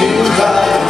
you by.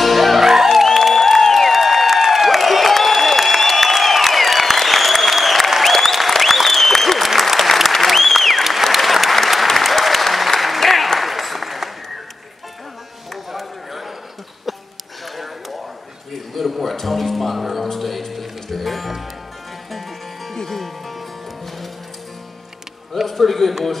Well, that was pretty good, boys.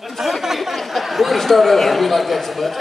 We're going to start over. We like that so much.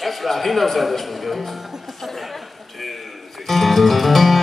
That's right. He knows how this one goes. Two, three.